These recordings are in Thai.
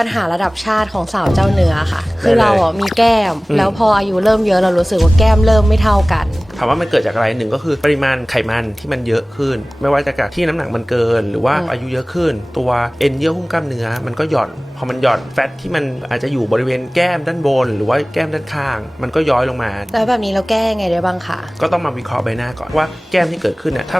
ปัญหาระดับชาติของสาวเจ้าเนื้อค่ะ คือได้เลยเราอะมีแก้มอืมแล้วพออายุเริ่มเยอะเรารู้สึกว่าแก้มเริ่มไม่เท่ากันถามว่ามันเกิดจากอะไรหนึ่งก็คือปริมาณไขมันที่มันเยอะขึ้น ไม่ว่าจะจากที่น้ำหนักมันเกิน หรือว่าอืมอายุเยอะขึ้น ตัวเอ็นเยื่อหุ้มกล้ามเนื้อมันก็หย่อน พอมันหย่อนแฟตที่มันอาจจะอยู่บริเวณแก้มด้านบน หรือว่าแก้มด้านข้าง มันก็ย้อยลงมา แล้วแบบนี้เราแก้ไงได้บ้างคะก็ต้องมาวิเคราะห์ใบหน้าก่อนว่าแก้มที่เกิดขึ้นเนี่ยถ้า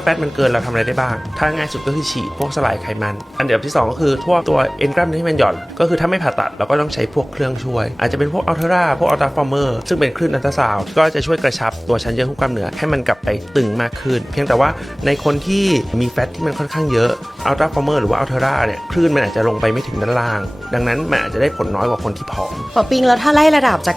แฟตมันเกินเราทำอะไรได้บ้าง ถ้าง่ายสุดก็คือฉีดพวกสลายไขมัน อันดับที่ 2 ก็คือทั่วตัวเอ็นกล้ามเนื้อที่มันหย่อนก็คือถ้าไม่ผ่าตัดเราก็ต้องใช้พวกเครื่องช่วย อาจจะเป็นพวกอัลเทราพวกอัลตราฟอร์เมอร์ซึ่งเป็นคลื่นอัลตราซาวก็จะช่วยกระชับตัวชั้นเยื่อหุ้มกล้ามเนื้อให้มันกลับไปตึงมากขึ้น เพียงแต่ว่าในคนที่มีแฟตที่มันค่อนข้างเยอะอัลตราฟอร์เมอร์หรือว่าอัลเทราเนี่ยคลื่นมันอาจจะลงไปไม่ถึงด้านล่าง ดังนั้นมันอาจจะได้ผลน้อยกว่าคนที่ผอมหมอปิงแล้วถ้าไล่ระดับจาก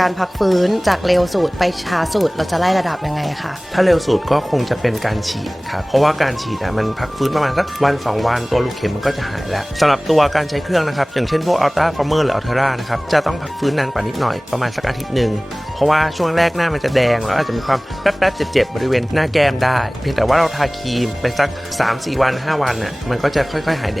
การพักฟื้นจากเร็วสุดไปช้าสุดเราจะไล่ระดับยังไงคะถ้าเร็วสุดก็คงจะเป็นการฉีดครับเพราะว่าการฉีดอะมันพักฟื้นประมาณสักวัน 2 วันตัวลูกเข็มมันก็จะหายแล้วสำหรับตัวการใช้เครื่องนะครับอย่างเช่นพวกอัลต a าฟอร์เมอร์หรืออัลเทรานะครับจะต้องพักฟื้นนานกว่านิดหน่อยประมาณสักอาทิตย์หนึ่ง เพราะว่าช่วงแรกหน้ามันจะแดงแล้วอาจจะมีความแป๊บๆเจ็บๆบริเวณหน้าแก้มได้ เพียงแต่ว่าเราทาครีมไปสัก 3-4 วัน 5 วันน่ะมันก็จะค่อยๆ หายแ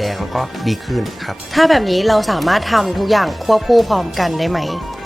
ดงแล้วก็ดีขึ้นครับ ถ้าแบบนี้เราสามารถทำทุกอย่างควบคู่พร้อมกันได้ไหม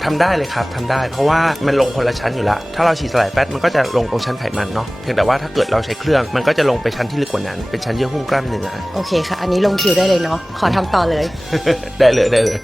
ทำได้เลยครับทำได้ เพราะว่ามันลงคนละชั้นอยู่แล้วถ้าเราฉีดสลายแฟตมันก็จะลงตรงชั้นไขมันเนาะเพียงแต่ว่าถ้าเกิดเราใช้เครื่องมันก็จะลงไปชั้นที่ลึกกว่านั้น เป็นชั้นเยื่อหุ้มกล้ามเนื้อโอเคค่ะ อันนี้ลงคิวได้เลยเนาะขอทำต่อเลย ได้เลยได้เลย